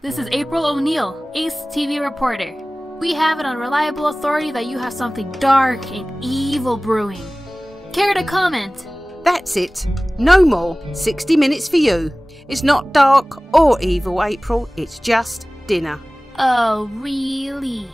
This is April O'Neil, Ace TV reporter. We have it on reliable authority that you have something dark and evil brewing. Care to comment? That's it. No more. 60 minutes for you. It's not dark or evil, April. It's just dinner. Oh, really?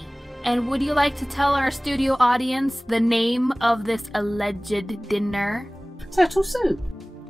And would you like to tell our studio audience the name of this alleged dinner? Turtle soup.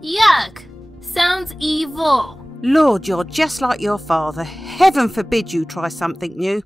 Yuck! Sounds evil. Lord, you're just like your father. Heaven forbid you try something new.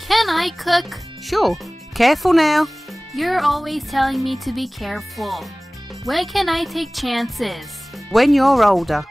Can I cook? Sure. Careful now. You're always telling me to be careful. When can I take chances? When you're older.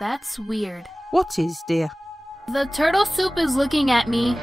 That's weird. What is, dear? The turtle soup is looking at me.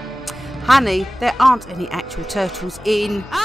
Honey, there aren't any actual turtles in. Ah!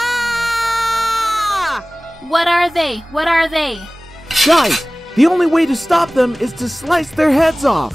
What are they? What are they? Guys, the only way to stop them is to slice their heads off.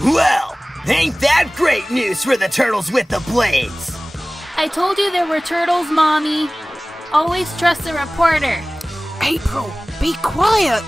Well, ain't that great news for the turtles with the blades? I told you there were turtles, Mommy. Always trust the reporter. April, be quiet.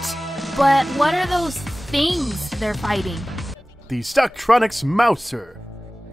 But what are those things they're fighting? The StockTronics Mouser.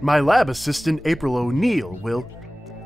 My lab assistant, April O'Neil, will.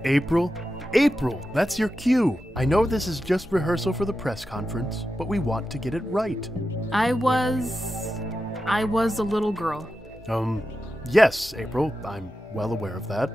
April? April, that's your cue. I know this is just rehearsal for the press conference, but we want to get it right. I was. I was a little girl. Um, yes, April, I'm well aware of that.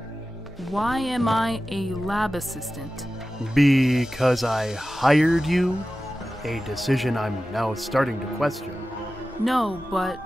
Why am I a lab assistant? Because I hired you? A decision I'm now starting to question. No, but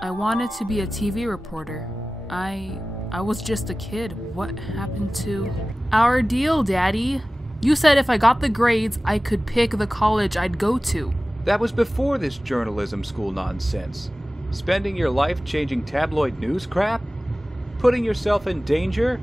I wanted to be a TV reporter. I I was just a kid. What happened to our deal, Daddy? You said if I got the grades, I could pick the college I'd go to. That was before this journalism school nonsense. Spending your life changing tabloid news crap? Putting yourself in danger?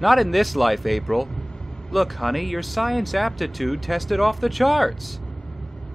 Not in this life, April. Look, honey, your science aptitude tested off the charts.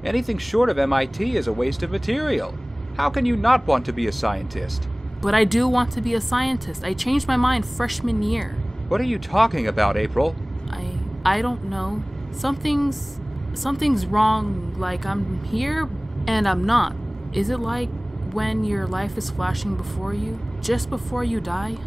Anything short of MIT is a waste of material. How can you not want to be a scientist? But I do want to be a scientist. I changed my mind freshman year. What are you talking about, April? I I don't know. Something's something's wrong. Like I'm here and I'm not. Is it like when your life is flashing before you, just before you die?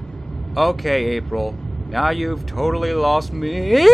Okay, April. Now you've totally lost me.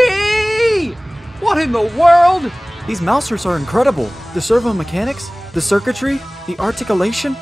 What in the world? These mousers are incredible. The servo mechanics, the circuitry, the articulation.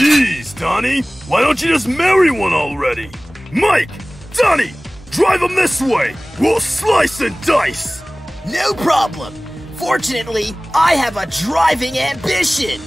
Jeez, Donnie, why don't you just marry one already? Mike, Donnie, drive them this way. We'll slice and dice. No problem. Fortunately, I have a driving ambition.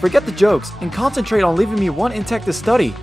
Forget the jokes and concentrate on leaving me one intact to study.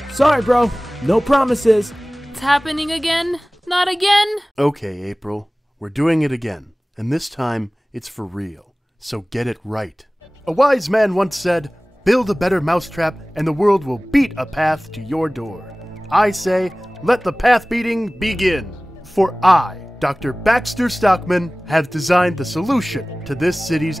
Sorry, bro. No promises. It's happening again? Not again? Okay, April, we're doing it again, and this time it's for real. So get it right. A wise man once said, Build a better mousetrap, and the world will beat a path to your door. I say, let the path beating begin. For I, Dr. Baxter Stockman, have designed the solution to this city's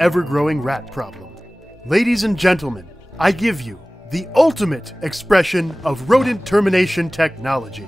ever growing rat problem. Ladies and gentlemen, I give you the ultimate expression of rodent termination technology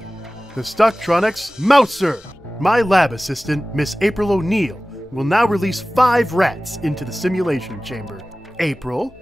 the StockTronics Mouser. My lab assistant, Miss April O'Neil, will now release five rats into the simulation chamber. April,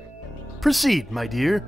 proceed, my dear.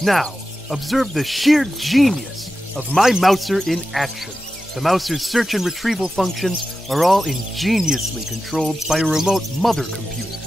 Now, observe the sheer genius of my Mouser in action. The Mouser's search and retrieval functions are all ingeniously controlled by a remote mother computer.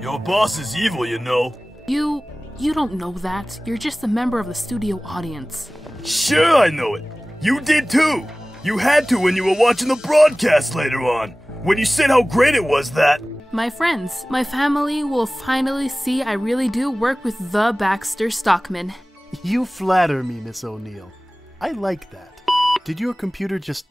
Your boss is evil, you know. You you don't know that. You're just a member of the studio audience. Sure, I know it. You did too. You had to when you were watching the broadcast later on. When you said how great it was that. My friends, my family will finally see I really do work with the Baxter Stockman. You flatter me, Miss O'Neil. I like that. Did your computer just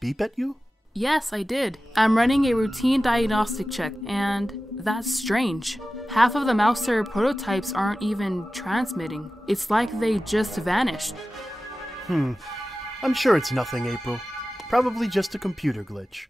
beep at you? Yes, I did. I'm running a routine diagnostic check, and that's strange. Half of the Mouser prototypes aren't even transmitting. It's like they just vanished. Hmm. I'm sure it's nothing, April. Probably just a computer glitch.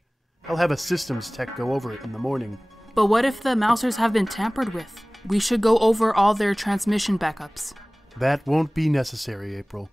I'll have a systems tech go over it in the morning. But what if the Mousers have been tampered with? We should go over all their transmission backups. That won't be necessary, April.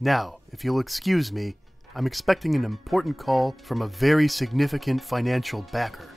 Now, if you'll excuse me, I'm expecting an important call from a very significant financial backer.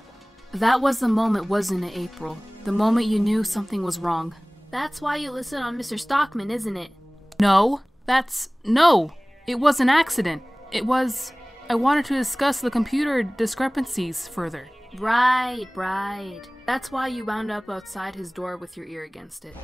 That was the moment, wasn't it, April? The moment you knew something was wrong. That's why you listen on Mr. Stockman, isn't it? No, That's. No! It was an accident. It was. I wanted to discuss the computer discrepancies further. Right, right. That's why you wound up outside his door with your ear against it.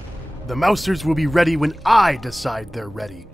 The Mousers will be ready when I decide they're ready.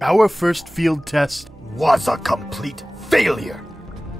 Our first field test Was a complete failure.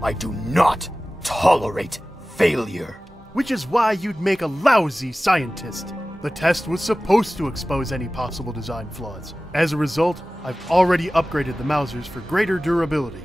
I do not tolerate failure. which is why you'd make a lousy scientist. The test was supposed to expose any possible design flaws. As a result, I've already upgraded the Mousers for greater durability.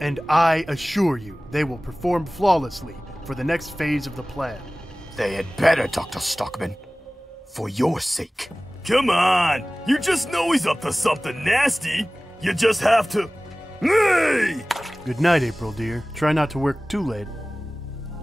And I assure you, they will perform flawlessly for the next phase of the plan. They had better, Dr. Stockman. For your sake. Come on! You just know he's up to something nasty! You just have to. Hey! Good night, April, dear. Try not to work too late.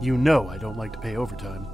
You know I don't like to pay overtime.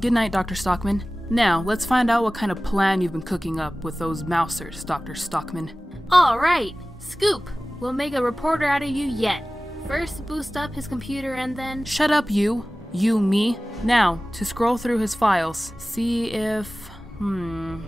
Good night, Dr. Stockman. Now, let's find out what kind of plan you've been cooking up with those mousers, Dr. Stockman. Alright, Scoop, we'll make a reporter out of you yet. First, boost up his computer and then. Shut up, you. You, me. Now, to scroll through his files, see if. Hmm.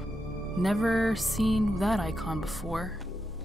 Never seen that icon before.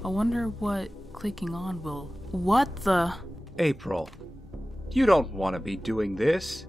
I wonder what clicking on will. What the? April, you don't want to be doing this.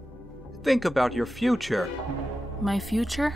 Think about your future. My future?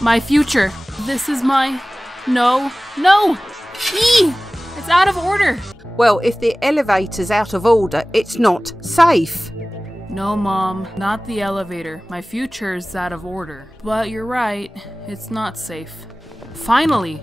My future! This is my. No! No! E! It's out of order! Well, if the elevator's out of order, it's not safe. No, Mom, not the elevator. My future's out of order. But you're right, it's not safe. Finally!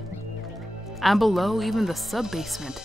I'm below even the sub basement.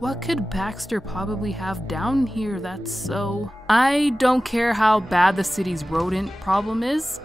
What could Baxter probably have down here that's so. I don't care how bad the city's rodent problem is.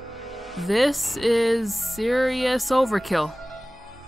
This is serious overkill.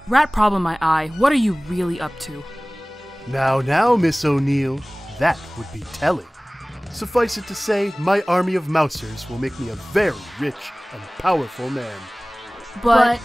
Rat problem, my eye. What are you really up to? Now, now, Miss O'Neil, that would be telling. Suffice it to say, my army of Mousers will make me a very rich and powerful man. But,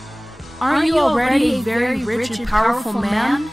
aren't, you already a very rich and powerful man?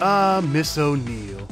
Ah, Miss O'Neil.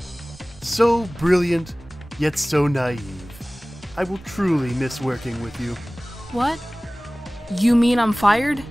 So brilliant, yet so naive. I will truly miss working with you. What? You mean I'm fired?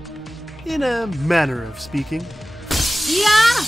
In a manner of speaking. Yeah!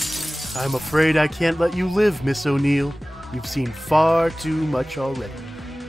I'm afraid I can't let you live, Miss O'Neil. You've seen far too much already.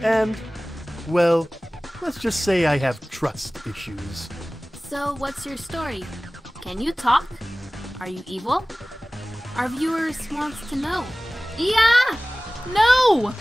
And, well, let's just say I have trust issues. So, what's your story? Can you talk? Are you evil? Our viewers wants to know. Yeah! No!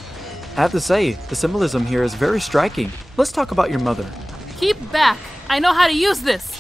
I have to say, the symbolism here is very striking. Let's talk about your mother. Keep back. I know how to use this.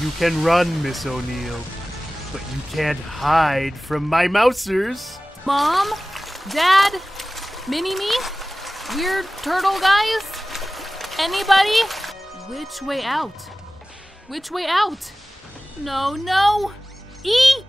You can run, Miss O'Neil, but you can't hide from my mousers. Mom? Dad? Mini me? Weird turtle guys? Anybody? Which way out? Which way out? No, no! Eek!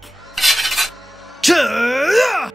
Chia!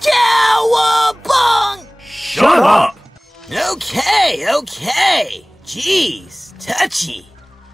Cowabung! Shut up! Okay, okay. Jeez, touchy.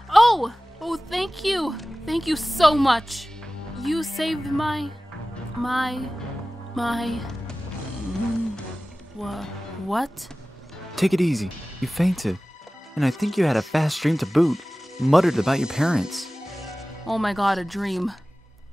Oh! Oh, thank you! Thank you so much! You saved my. my. my. Mm, wha- what? Take it easy. You fainted. And I think you had a fast dream to boot. Muttered about your parents. Oh my god, a dream.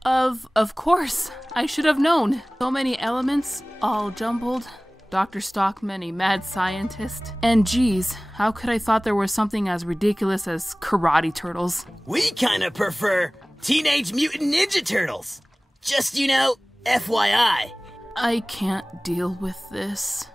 Of. of course! I should have known! So many elements, all jumbled. Dr. Stockman, a mad scientist. And geez, how could I thought there was something as ridiculous as karate turtles? We kinda prefer Teenage Mutant Ninja Turtles. Just, you know, FYI. I can't deal with this.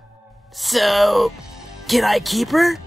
So, can I keep her?